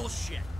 bullshit.